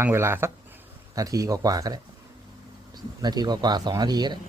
ตั้งเวลาสักนาทีกว่าๆก็ได้ นาทีกว่าๆสองนาทีก็ได้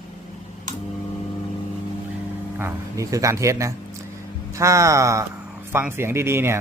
อ่า นี่คือการเทสนะ ถ้าฟังเสียงดีๆ เนี่ย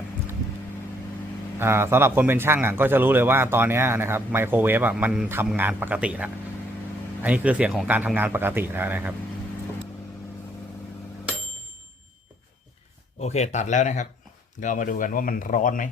อ่าสำหรับคนเป็นช่างอะก็จะรู้เลยว่าตอนนี้นะครับไมโครเวฟอะมันทำงานปกติแล้วอันนี้คือเสียงของการทำงานปกติแล้วนะครับ โอเค ตัดแล้วนะครับ เรามาดูกันว่ามันร้อนไหม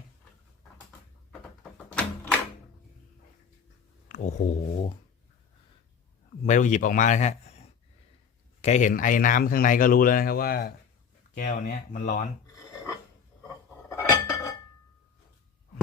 โอ้โห ไม่ต้องหยิบออกมาเลยฮะ แกเห็นไอ้น้ำข้างในก็รู้แล้วนะครับว่า แก้วเนี้ยมันร้อนอ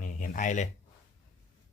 นี่เห็นไอเลย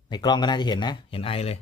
ในกล้องก็น่าจะเห็นนะ เห็นไอเลย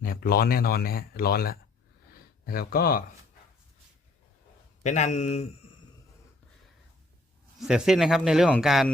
เนี่ยร้อนแน่นอนนะฮะ ร้อนแล้วนะครับก็ เป็นอัน เสร็จสิ้นนะครับในเรื่องของการ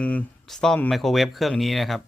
ซ่อมไมโครเวฟเครื่องนี้นะครับ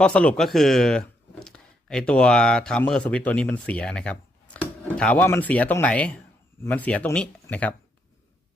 ก็สรุปก็คือไอตัวทามเมอร์สวิตตัวนี้มันเสียนะครับ ถามว่ามันเสียตรงไหน มันเสียตรงนี้นะครับ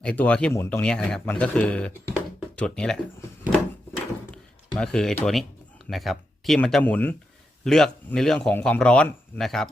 ไอตัวที่หมุนตรงนี้นะครับ มันก็คือจุดนี้แหละมันก็คือไอตัวนี้นะครับ ที่มันจะหมุนเลือกในเรื่องของความร้อนนะครับ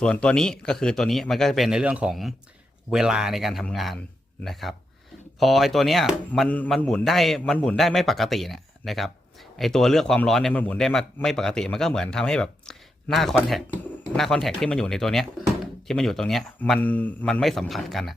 ส่วนตัวนี้ก็คือตัวนี้มันก็จะเป็นในเรื่องของเวลาในการทำงานนะครับ พอไอตัวเนี้ยมันมันหมุนได้มันหมุนได้ไม่ปกติเนี่ยนะครับ ไอตัวเลือกความร้อนเนี่ยมันหมุนได้มาไม่ปกติมันก็เหมือนทำให้แบบหน้าคอนแทคหน้าคอนแทคที่มันอยู่ในตัวเนี้ย ที่มันอยู่ตรงเนี้ยมันมันไม่สัมผัสกันอะ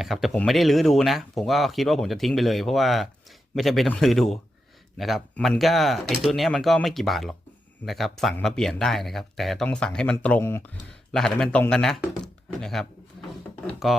นะครับ แต่ผมไม่ได้ลื้อดูนะ ผมก็คิดว่าผมจะทิ้งไปเลย เพราะว่าไม่จำเป็นต้องลื้อดูนะครับ มันก็ไอตัวเนี้ยมันก็ไม่กี่บาทหรอกนะครับ สั่งมาเปลี่ยนได้นะครับ แต่ต้องสั่งให้มันตรงรหัสให้มันตรงกันนะนะครับ ก็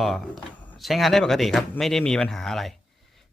ใช้งานได้ปกติครับ ไม่ได้มีปัญหาอะไร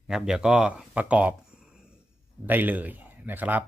นะครับ เดี๋ยวก็ประกอบ ได้เลยนะครับ